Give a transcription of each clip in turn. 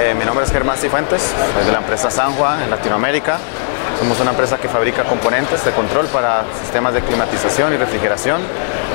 Eh, mi nombre es Germán Cifuentes, soy de la empresa Sanjua en Latinoamérica. Somos una empresa que fabrica componentes de control para sistemas de climatización y refrigeración.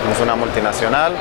Somos una multinacional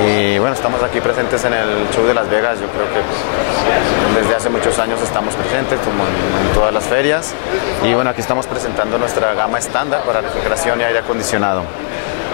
y bueno, estamos aquí presentes en el show de Las Vegas. Yo creo que desde hace muchos años estamos presentes como en todas las ferias. Y bueno, aquí estamos presentando nuestra gama estándar para refrigeración y aire acondicionado.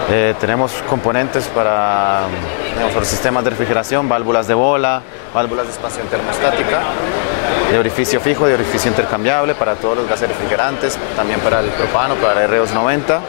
Eh, tenemos componentes para digamos, sistemas de refrigeración, válvulas de bola, válvulas de expansión termostática, de orificio fijo, de orificio intercambiable para todos los gases refrigerantes, también para el propano, para el R290,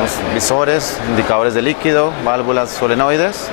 los visores, indicadores de líquido, válvulas solenoides.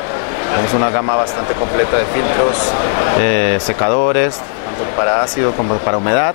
Tenemos una gama bastante completa de filtros, eh, secadores, tanto para ácido como para humedad.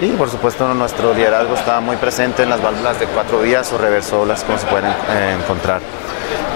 Y por supuesto nuestro liderazgo está muy presente en las válvulas de cuatro vías o reversolas como se pueden eh, encontrar.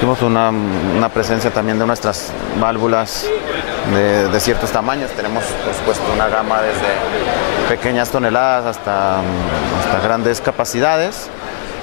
Tuvimos una, una, presencia también de nuestras válvulas de, de, ciertos tamaños. Tenemos por supuesto una gama desde pequeñas toneladas hasta, hasta grandes capacidades.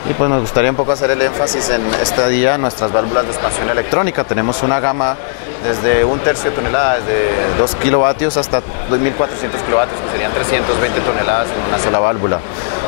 Y pues nos gustaría un poco hacer el énfasis en este día nuestras válvulas de expansión electrónica. Tenemos una gama desde un tercio de tonelada, desde 2 kilovatios hasta 2.400 kilovatios, que serían 320 toneladas en una sola válvula.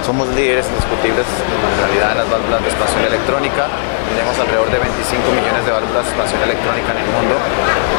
Somos líderes indiscutibles en realidad en las válvulas de expansión electrónica. Tenemos alrededor de 25 millones de válvulas de expansión electrónica en el mundo.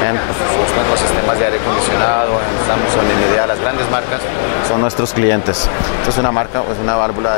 En, pues, los sistemas de aire acondicionado, en Samsung, en Nvidia, las grandes marcas son nuestros clientes. Esto es una marca, es una válvula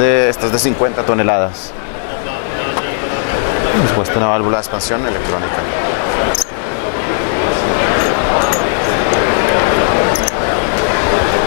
de estas de 50 toneladas. Hemos puesto una válvula de expansión electrónica.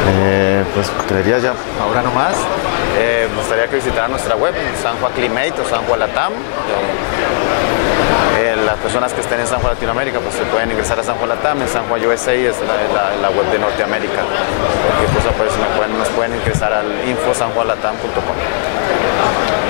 Eh, pues creería ya ahora nomás. Eh, me gustaría que visitaran nuestra web, San Juan Climate o San Juan Latam. Eh, las personas que estén en San Juan Latinoamérica pues se pueden ingresar a San Juan Latam, en San Juan USA es la, web de Norteamérica. Pues, me pueden, nos pueden ingresar al info sanjuanlatam.com.